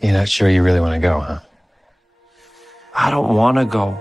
You're not sure you really want to go, huh? I don't want to go,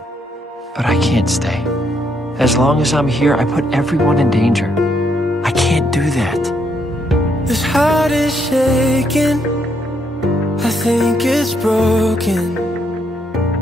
but I can't stay. As long as I'm here, I put everyone in danger. I can't do that. This heart is shaking. I think it's broken.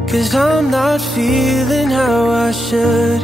Cause I'm not feeling how I should.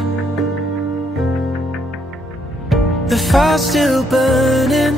The fire's still burning,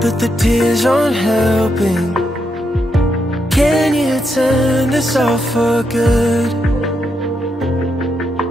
but the tears aren't helping. Can you turn this off for good?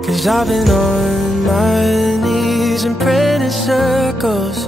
Cause I've been on my knees and praying in circles.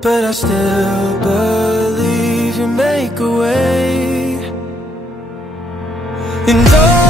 But I still believe you make a way. And oh,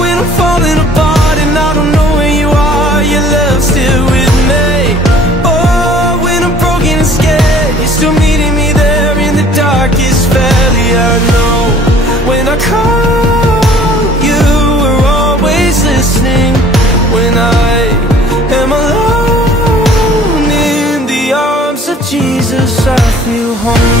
Feel home.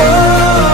Oh,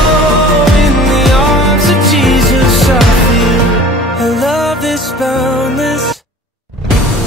oh, in the arms of Jesus, I feel a love that's boundless.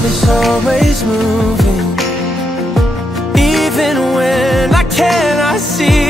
It's always moving, even when I cannot see.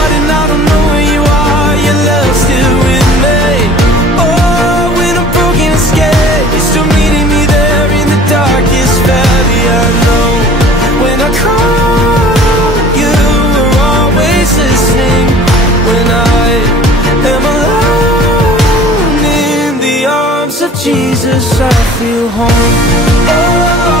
Jesus, I feel home. Oh,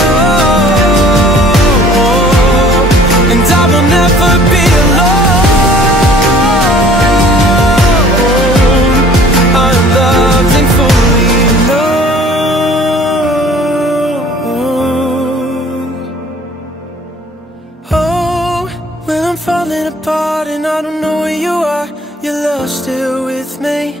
when I'm falling apart and I don't know where you are, your love's still with me.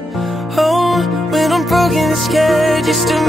Oh, when I'm broken and scared, you're still